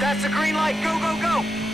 That's the green light. Go, go, go!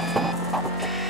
フフフ。